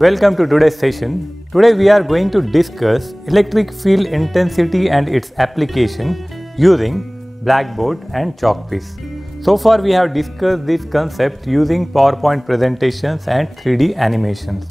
Welcome to today's session. Today we are going to discuss electric field intensity and its application using blackboard and chalk piece. So far we have discussed this concept using PowerPoint presentations and 3D animations.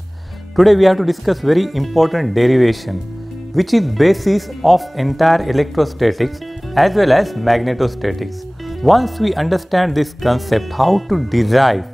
Today we have to discuss very important derivation which is basis of entire electrostatics as well as magnetostatics. Once we understand this concept how to derive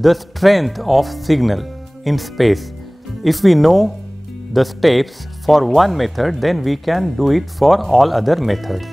the strength of signal in space. If we know the steps for one method, then we can do it for all other methods.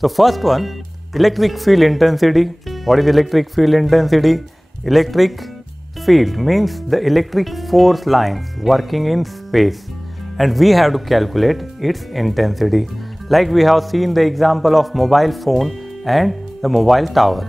So first one, electric field intensity. What is electric field intensity? Electric field means the electric force lines working in space and we have to calculate its intensity. Like we have seen the example of mobile phone and the mobile tower.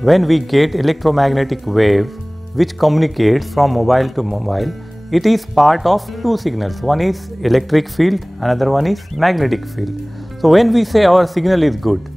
When we get electromagnetic wave which communicates from mobile to mobile, it is part of two signals. One is electric field, another one is magnetic field. So when we say our signal is good,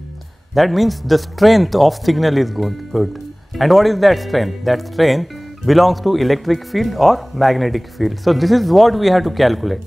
that means the strength of signal is good. good. And what is that strength? That strength belongs to electric field or magnetic field. So this is what we have to calculate.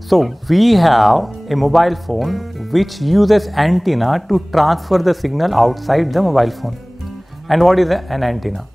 So we have a mobile phone which uses antenna to transfer the signal outside the mobile phone. And what is an antenna?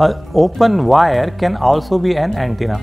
An open wire can also be an antenna.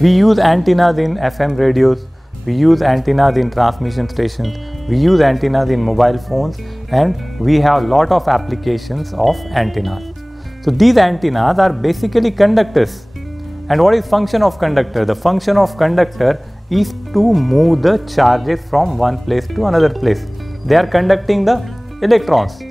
We use antennas in FM radios, we use antennas in transmission stations, we use antennas in mobile phones and we have lot of applications of antennas. So these antennas are basically conductors. And what is function of conductor? The function of conductor is to move the charges from one place to another place. They are conducting the electrons.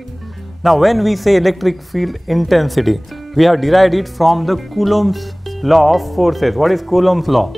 Now when we say electric field intensity, we have derived it from the Coulomb's law of forces. What is Coulomb's law?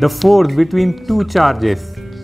The force between two charges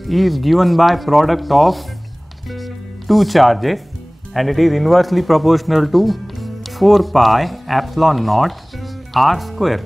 is given by product of two charges and it is inversely proportional to 4 pi epsilon naught r square.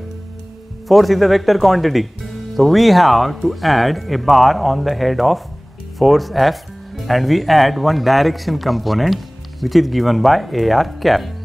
Force is a vector quantity. So we have to add a bar on the head of force F and we add one direction component which is given by AR cap.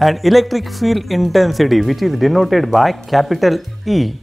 And electric field intensity which is denoted by capital E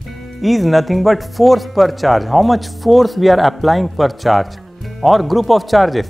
is nothing but force per charge. How much force we are applying per charge or group of charges.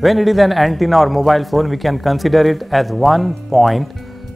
When it is an antenna or mobile phone we can consider it as one point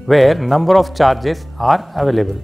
where number of charges are available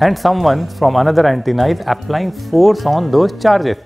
and someone from another antenna is applying force on those charges.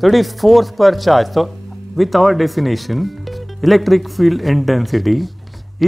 So it is force per charge. So with our definition electric field intensity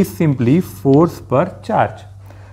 is simply force per charge.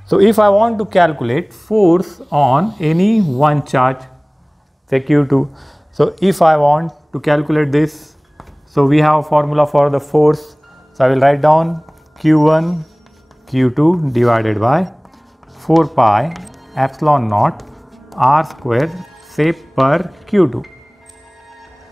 So if I want to calculate force on any one charge, say Q2. So if I want to calculate this, so we have a formula for the force. So I will write down Q1 Q2 divided by 4 pi epsilon naught r square say per Q2.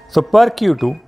So per Q2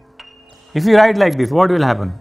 if you write like this, what will happen?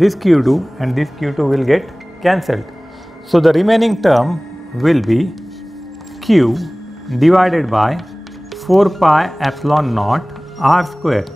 This Q2 and this Q2 will get cancelled. So the remaining term will be Q divided by 4 pi epsilon naught r square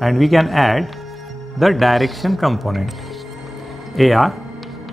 and we can add the direction component AR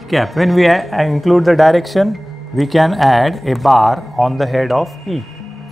cap. When we uh, include the direction, we can add a bar on the head of E.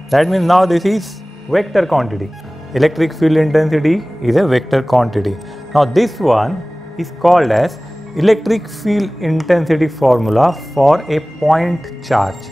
That means now this is vector quantity electric field intensity is a vector quantity. Now this one is called as electric field intensity formula for a point charge,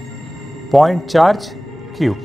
point charge Q.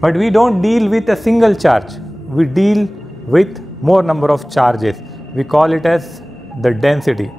But we don't deal with a single charge, we deal with more number of charges. We call it as the density,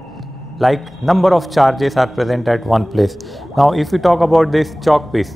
like number of charges are present at one place. Now if we talk about this chalk piece,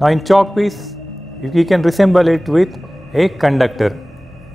now in chalk piece, you can resemble it with a conductor.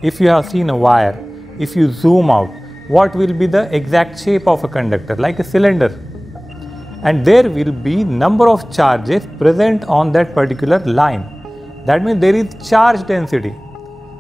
If you have seen a wire, if you zoom out, what will be the exact shape of a conductor? Like a cylinder. And there will be number of charges present on that particular line. That means there is charge density.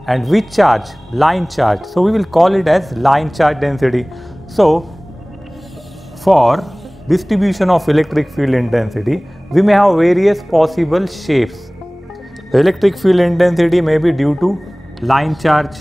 And which charge? Line charge. So we will call it as line charge density. So for distribution of electric field intensity, we may have various possible shapes the electric field intensity may be due to line charge.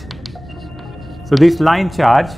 So this line charge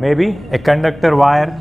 may be a conductor wire.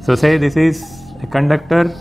So say this is a conductor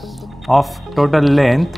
of total length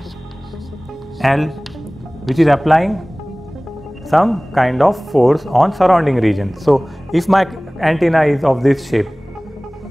L which is applying some kind of force on surrounding region. So if my antenna is of this shape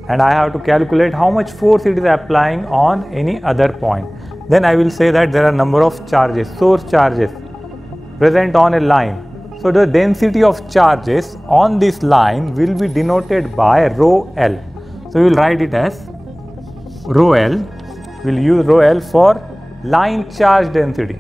and I have to calculate how much force it is applying on any other point then I will say that there are number of charges, source charges present on a line. So the density of charges on this line will be denoted by rho L. So we will write it as rho L. We will use rho L for line charge density.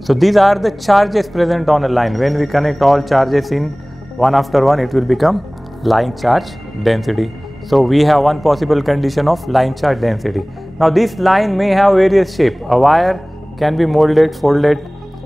So these are the charges present on a line. When we connect all charges in one after one, it will become line charge density. So we have one possible condition of line charge density. Now this line may have various shape. A wire can be molded, folded.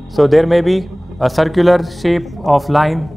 So there may be a circular shape of line.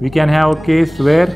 We can have a case where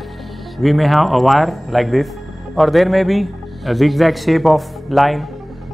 we may have a wire like this or there may be a zigzag shape of line.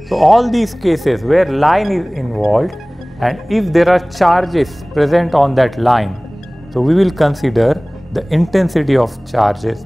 So all these cases where line is involved and if there are charges present on that line, so we will consider the intensity of charges,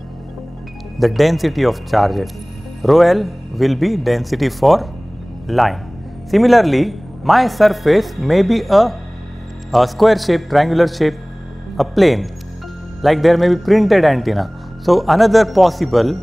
the density of charges. Rho L will be density for line. Similarly, my surface may be a, a square shape, triangular shape, a plane, like there may be printed antenna. So another possible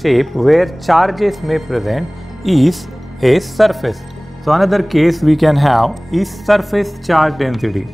shape where charges may present is a surface. So another case we can have is surface charge density.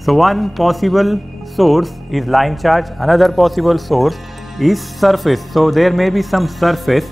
So one possible source is line charge, another possible source is surface. So there may be some surface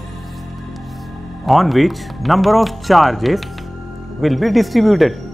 on which number of charges will be distributed.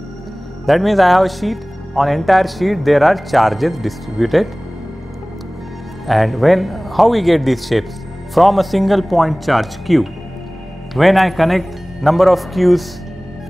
That means I have a sheet, on entire sheet there are charges distributed. And when how we get these shapes? From a single point charge q. When i connect number of q's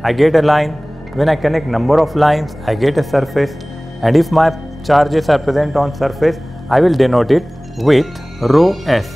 i get a line. When i connect number of lines i get a surface. And if my charges are present on surface i will denote it with rho s.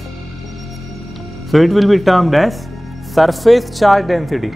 So it will be termed as surface charge density.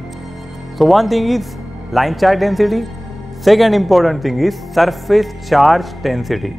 So one thing is line charge density second important thing is surface charge density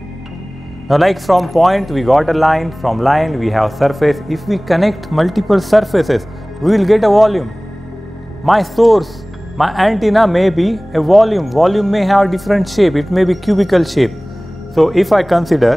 now like from point we got a line from line we have surface if we connect multiple surfaces we will get a volume my source, my antenna may be a volume. Volume may have different shape, it may be cubical shape. So if I consider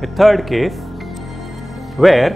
a third case where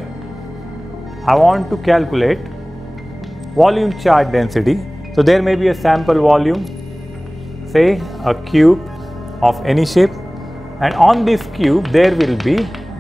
I want to calculate volume charge density. So there may be a sample volume, say a cube of any shape and on this cube there will be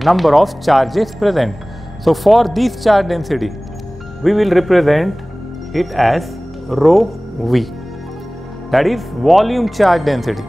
number of charges present. So for this charge density we will represent it as rho V that is volume charge density.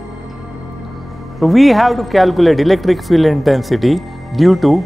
So we have to calculate electric field intensity due to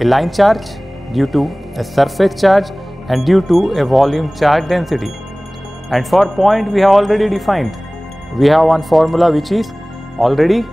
a line charge, due to a surface charge and due to a volume charge density. And for point we have already defined. We have one formula which is already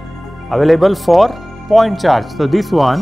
available for point charge. So this one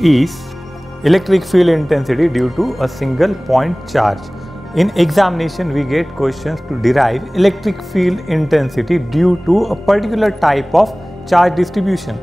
is electric field intensity due to a single point charge. In examination, we get questions to derive electric field intensity due to a particular type of charge distribution.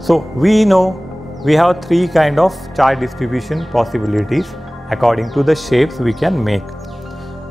So we know we have three kind of charge distribution possibilities according to the shapes we can make.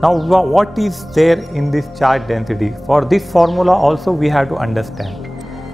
Now what is there in this charge density? For this formula also we have to understand.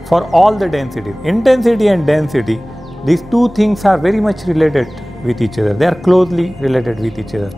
For all the densities, intensity and density, these two things are very much related with each other. They are closely related with each other.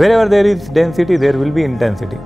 Wherever there is density, there will be intensity.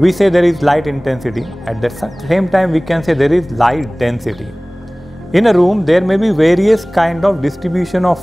We say there is light intensity. At the same time, we can say there is light density. In a room, there may be various kind of distribution of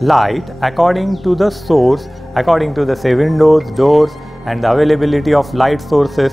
light according to the source, according to the say windows, doors and the availability of light sources,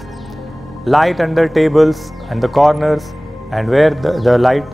light under tables and the corners and where the, the light,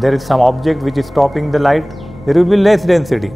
there is some object which is stopping the light, there will be less density.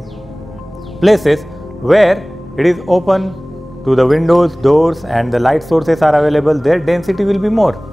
Places where it is open to the windows, doors and the light sources are available, their density will be more.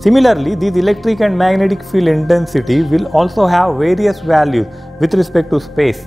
Similarly, these electric and magnetic field intensity will also have various values with respect to space.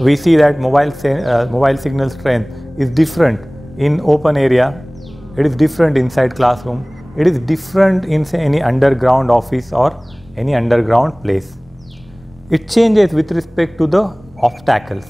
We see that mobile, uh, mobile signal strength is different in open area, it is different inside classroom, it is different in say, any underground office or any underground place. It changes with respect to the obstacles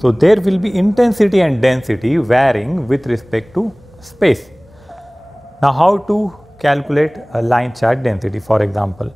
So there will be intensity and density varying with respect to space. Now how to calculate a line charge density for example.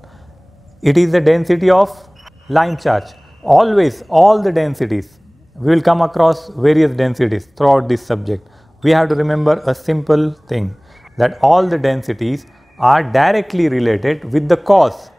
It is the density of line charge. Always all the densities, we will come across various densities throughout this subject. We have to remember a simple thing that all the densities are directly related with the cause,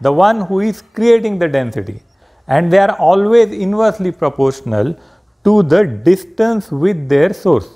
the one who is creating the density and they are always inversely proportional to the distance with their source.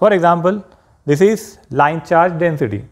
For example, this is line charge density.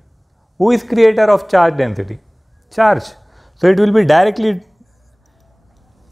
Who is creator of charge density? Charge. So, it will be directly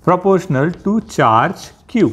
proportional to charge q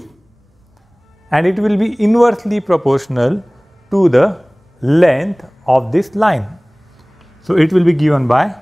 and it will be inversely proportional to the length of this line. So, it will be given by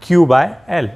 q by L.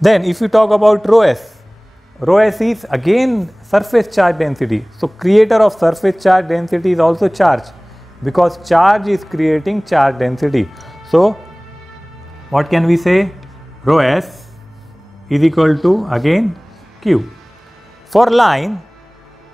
Then if you talk about rho s, rho s is again surface charge density. So, creator of surface charge density is also charge because charge is creating charge density. So, what can we say? Rho s is equal to again q. For line,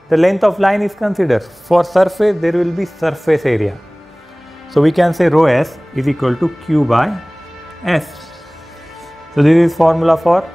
the length of line is considered. For surface, there will be surface area. So, we can say rho s is equal to q by s. So, this is formula for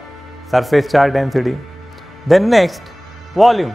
surface charge density. Then next volume.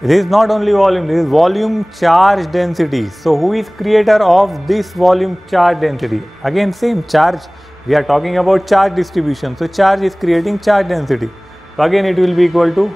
This is not only volume, this is volume charge density. So, who is creator of this volume charge density? Again same charge, we are talking about charge distribution. So, charge is creating charge density. So, again it will be equal to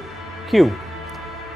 Q.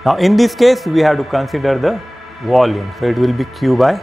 Now, in this case we have to consider the volume. So, it will be Q by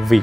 V.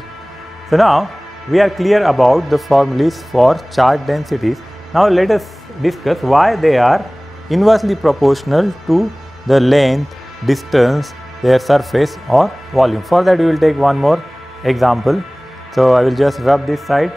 So, now we are clear about the formulas for charge densities. Now let us discuss why they are inversely proportional to the length, distance, their surface or volume. For that we will take one more example. So I will just rub this side.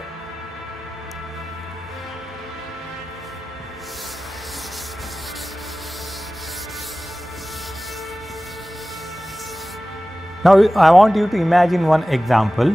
Now I want you to imagine one example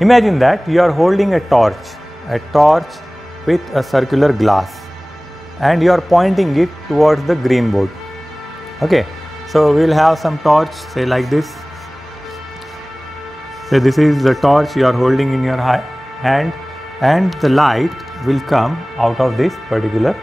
Imagine that you are holding a torch, a torch with a circular glass and you are pointing it towards the green board. Okay, so we will have some torch say like this. So this is the torch you are holding in your hand and the light will come out of this particular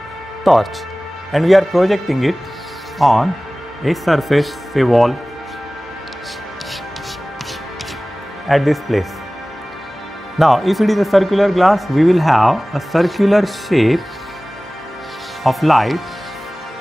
torch and we are projecting it on a surface say wall at this place now, if it is a circular glass, we will have a circular shape of light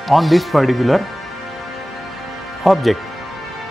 on this particular object.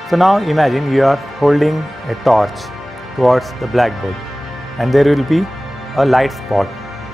So now imagine you are holding a torch towards the blackboard and there will be a light spot.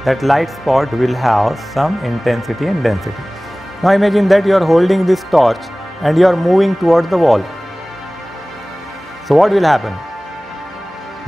That light spot will have some intensity and density. Now imagine that you are holding this torch and you are moving towards the wall. So what will happen?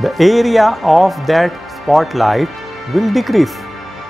The area of that spotlight will decrease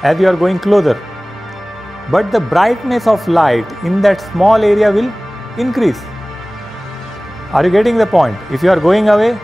as you are going closer. But the brightness of light in that small area will increase. Are you getting the point? If you are going away,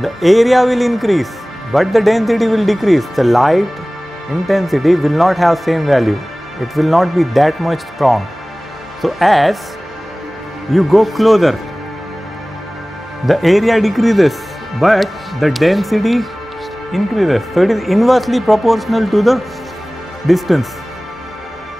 the area will increase, but the density will decrease. The light intensity will not have same value. It will not be that much strong. So as you go closer, the area decreases but the density increases. So it is inversely proportional to the distance.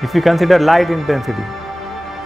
If we consider light intensity,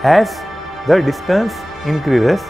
as the distance increases,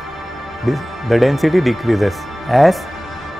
the density decreases. As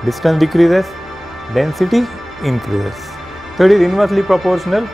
distance decreases, density increases. So it is inversely proportional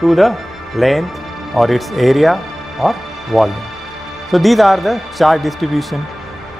to the length or its area or volume. So these are the charge distribution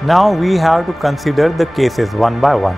now we have to consider the cases one by one.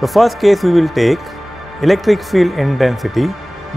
The first case we will take electric field intensity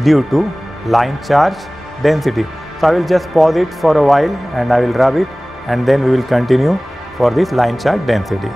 due to line charge density. So I will just pause it for a while and I will rub it and then we will continue for this line charge density.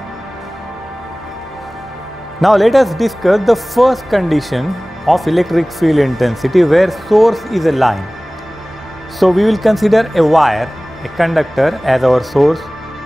Now let us discuss the first condition of electric field intensity where source is a line. So we will consider a wire, a conductor as our source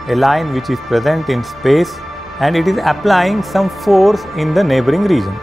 a line which is present in space and it is applying some force in the neighboring region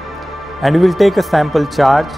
and we will take a sample charge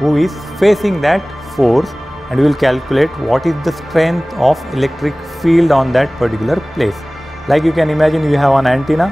who is facing that force and we will calculate what is the strength of electric field on that particular place. Like you can imagine you have one antenna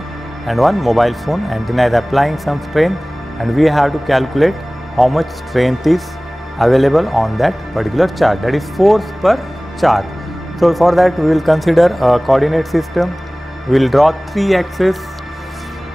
and one mobile phone antenna is applying some strength and we have to calculate how much strength is available on that particular charge that is force per charge. So for that we will consider a coordinate system. We will draw three axes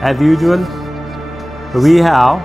as usual. We have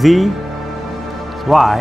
Z, Y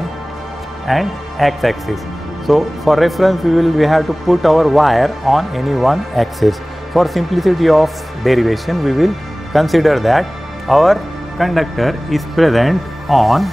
and X axis. So for reference we will we have to put our wire on any one axis. For simplicity of derivation we will consider that our conductor is present on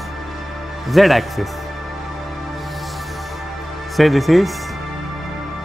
z axis. Say this is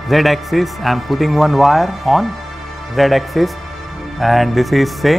z axis I am putting one wire on z axis and this is say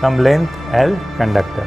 some length L conductor.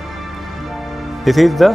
This is the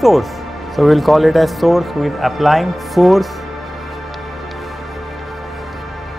source. So we will call it as source is applying force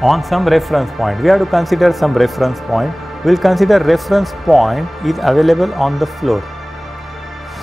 on some reference point. We have to consider some reference point. We will consider reference point is available on the floor.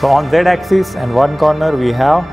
So on z axis and one corner we have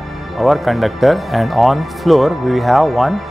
our conductor and on floor we have one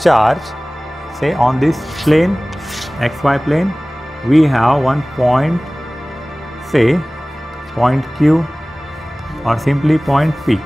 charge say on this plane xy plane we have one point say point q or simply point p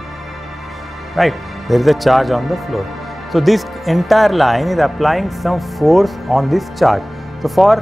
right? There is a charge on the floor. So this entire line is applying some force on this charge. So for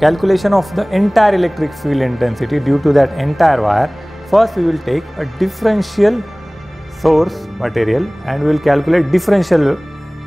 calculation of the entire electric field intensity due to that entire wire first we will take a differential source material and we will calculate differential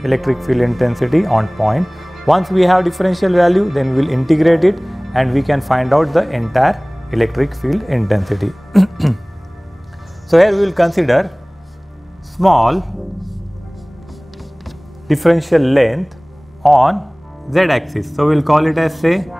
electric field intensity on point once we have differential value then we will integrate it and we can find out the entire electric field intensity so here we will consider small differential length on z axis. So, we will call it as say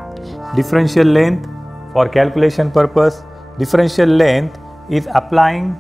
differential length for calculation purpose. Differential length is applying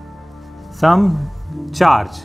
some charge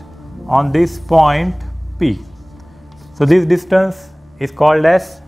on this point P. So, this distance is called as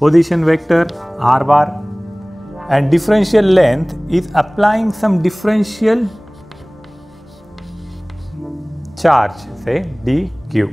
position vector r bar and differential length is applying some differential charge say dq.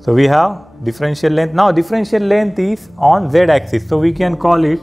So we have differential length. Now differential length is on z axis. So we can call it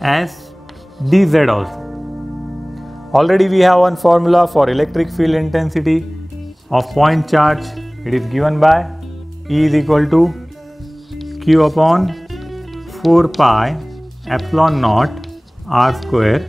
as dz also. Already we have one formula for electric field intensity of point charge. It is given by E is equal to Q upon 4 pi epsilon naught r square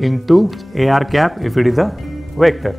into AR cap if it is a vector.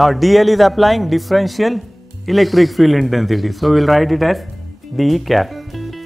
Now dl is applying differential electric field intensity. So we'll write it as dE cap.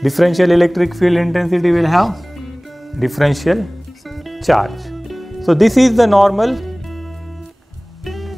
Differential electric field intensity will have differential charge. So this is the normal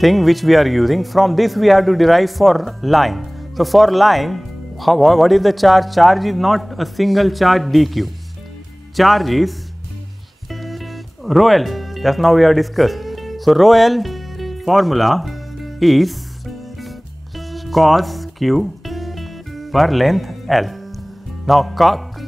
thing which we are using. From this we have to derive for line. So for line, how, what is the charge? Charge is not a single charge dq. Charge is rho L. Just now we have discussed. So rho L formula is cos q per length L. Now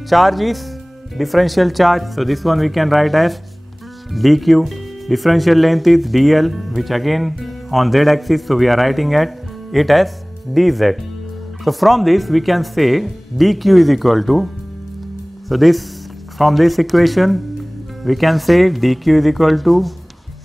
charge is differential charge. So this one we can write as dq. Differential length is dl which again on z axis. So we are writing at it as dz. So from this we can say dq is equal to so this from this equation we can say dq is equal to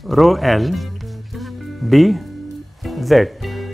rho L d z.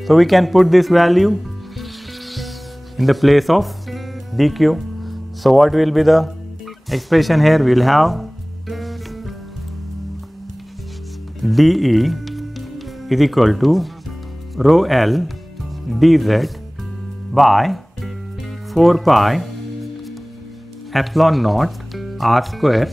So we can put this value in the place of dq. So what will be the expression here? We will have dE is equal to rho L dz by 4 pi epsilon naught r square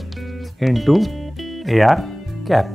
into AR cap.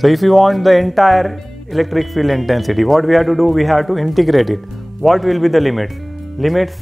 So if you want the entire electric field intensity. What we have to do? We have to integrate it. What will be the limits? Limits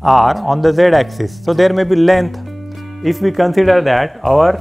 are on the z axis. So there may be length. If we consider that our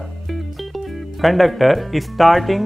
conductor is starting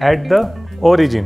at the origin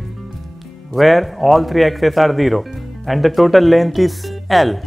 where all three axes are 0 and the total length is L.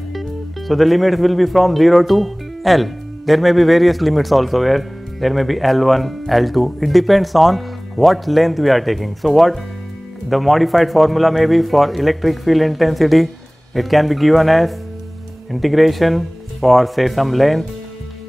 So the limits will be from 0 to L. There may be various limits also where there may be L1, L2. It depends on what length we are taking. So what the modified formula may be for electric field intensity it can be given as integration for say some length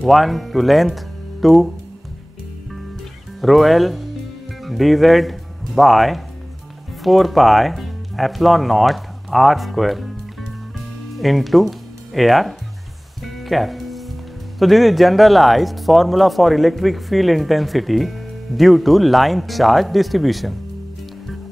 1 to length 2 rho L dz by 4 pi epsilon naught r square into AR cap. So this is generalized formula for electric field intensity due to line charge distribution.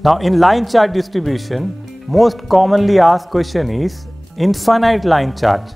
Now in line charge distribution, most commonly asked question is infinite line charge.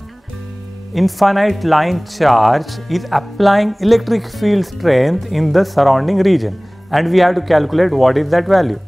Infinite line charge is applying electric field strength in the surrounding region and we have to calculate what is that value.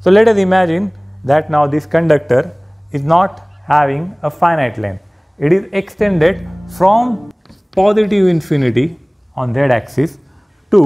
So let us imagine that now this conductor is not having a finite length. It is extended from positive infinity on z axis to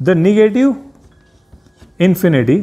the negative infinity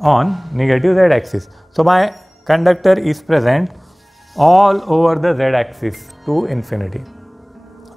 on negative z axis. So my conductor is present all over the z axis to infinity.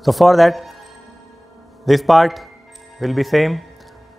So for that this part will be same.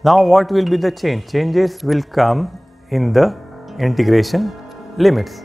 Now what will be the change? Changes will come in the integration limits.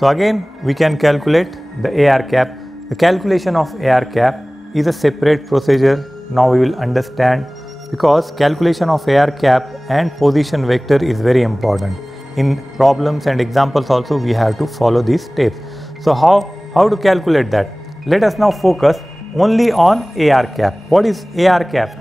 So again we can calculate the AR cap. The calculation of AR cap is a separate procedure. Now we will understand because calculation of AR cap and position vector is very important. In problems and examples also we have to follow these steps. So how, how to calculate that? Let us now focus only on AR cap. What is AR cap?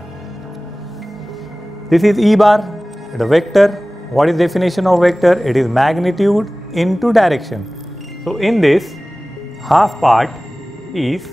This is E bar, the vector. What is definition of vector? It is magnitude into direction. So in this half part is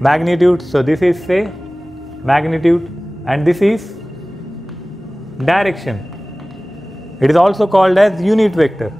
magnitude. So this is say magnitude and this is direction. It is also called as unit vector.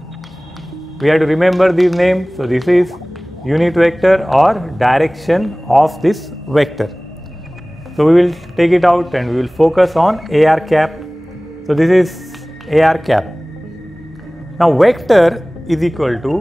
We have to remember these names. So this is unit vector or direction of this vector. So we will take it out and we will focus on AR cap. So this is AR cap. Now vector is equal to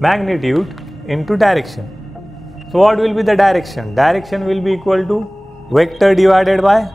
magnitude into direction. So what will be the direction? Direction will be equal to vector divided by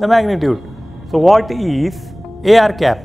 the magnitude. So what is AR cap?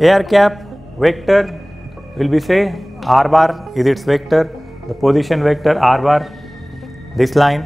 AR cap vector will be say r bar is its vector, the position vector r bar, this line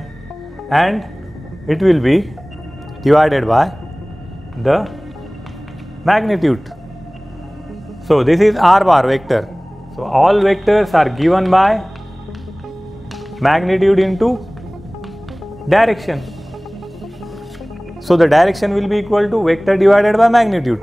and it will be divided by the magnitude. So this is r bar vector. So all vectors are given by magnitude into direction. So the direction will be equal to vector divided by magnitude.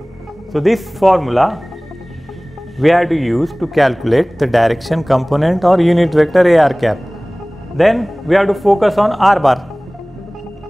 So this formula we have to use to calculate the direction component or unit vector AR cap. Then we have to focus on R bar.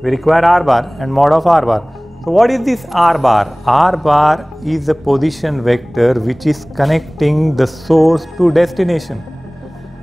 We require R bar and mod of R bar. So what is this R bar? R bar is the position vector which is connecting the source to destination.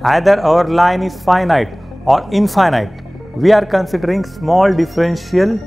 Either our line is finite or infinite we are considering small differential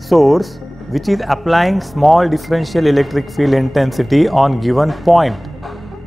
source which is applying small differential electric field intensity on given point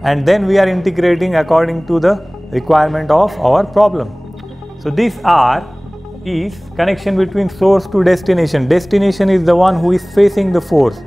and then we are integrating according to the requirement of our problem. So this R is connection between source to destination. Destination is the one who is facing the force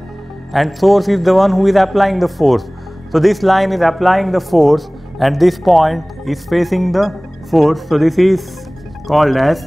and source is the one who is applying the force. So this line is applying the force and this point is facing the force. So this is called as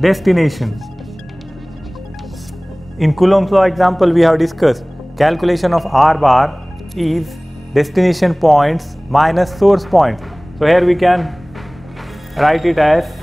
destination. In Coulomb's law example we have discussed calculation of R bar is destination points minus source point. So here we can write it as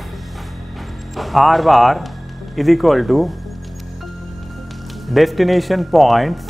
R bar is equal to destination points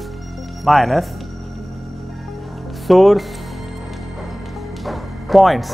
minus source points.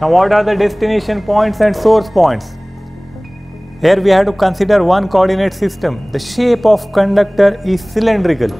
Now what are the destination points and source points? Here we have to consider one coordinate system. The shape of conductor is cylindrical.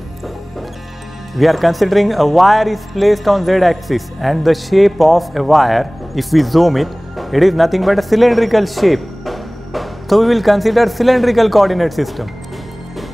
We are considering a wire is placed on z axis and the shape of a wire, if we zoom it, it is nothing but a cylindrical shape. So we will consider cylindrical coordinate system.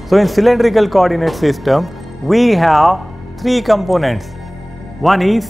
So in cylindrical coordinate system, we have three components. One is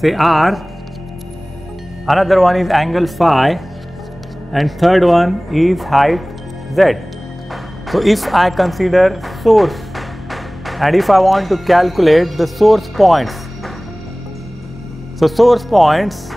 say r, another one is angle phi and third one is height z. So if I consider source and if I want to calculate the source points, So source points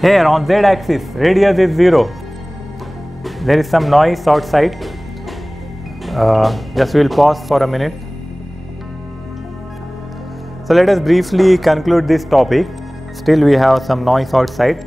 here on z axis radius is 0. There is some noise outside. Uh, just we'll pause for a minute. So let us briefly conclude this topic. Still we have some noise outside.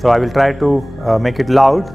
So I will try to uh, make it loud.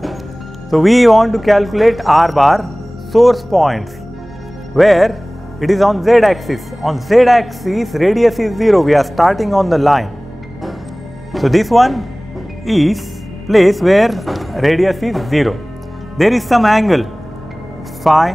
So we want to calculate R bar source points where it is on z axis. On z axis radius is 0. We are starting on the line. So this one is place where radius is 0. There is some angle. Phi.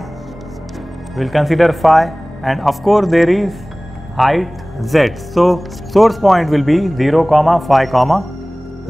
We will consider phi. And of course there is height z. So source point will be 0 comma phi comma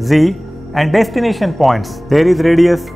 z. And destination points. There is radius.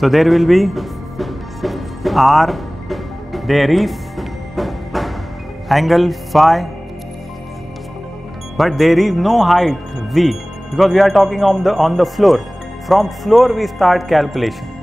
So there will be r. There is angle phi. But there is no height v because we are talking on the on the floor. From floor we start calculation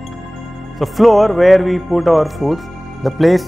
so floor where we put our foot the place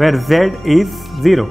where z is 0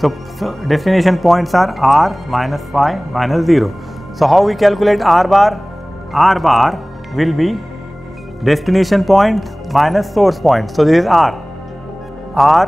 so, so destination points are r minus phi minus 0 so how we calculate r bar? R bar will be destination point minus source point. So this is r. R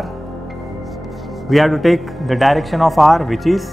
we have to take the direction of r which is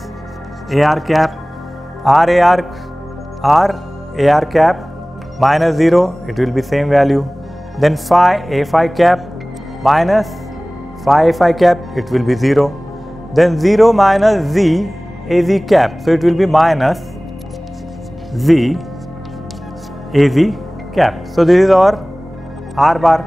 ar cap r ar r ar cap minus 0 it will be same value then phi a phi cap minus phi a phi cap it will be 0 then 0 minus z a z cap so it will be minus z a z cap. So this is our r bar.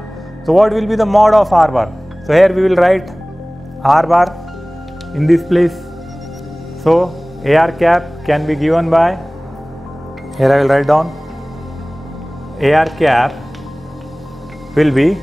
So what will be the mod of r bar? So here we will write r bar in this place. So AR cap can be given by, here I will write down, AR cap will be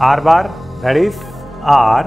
R bar that is R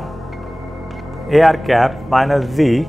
AR cap minus Z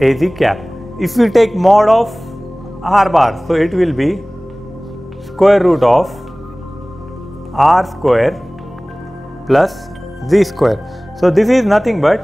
AZ cap. If we take mod of R bar, so it will be square root of R square plus Z square. So this is nothing but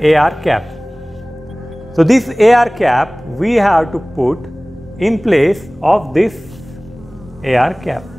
AR cap. So this AR cap we have to put in place of this AR cap.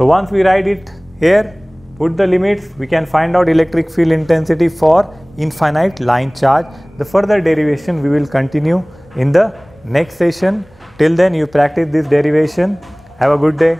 So once we write it here, put the limits, we can find out electric field intensity for infinite line charge. The further derivation we will continue in the next session. Till then you practice this derivation. Have a good day.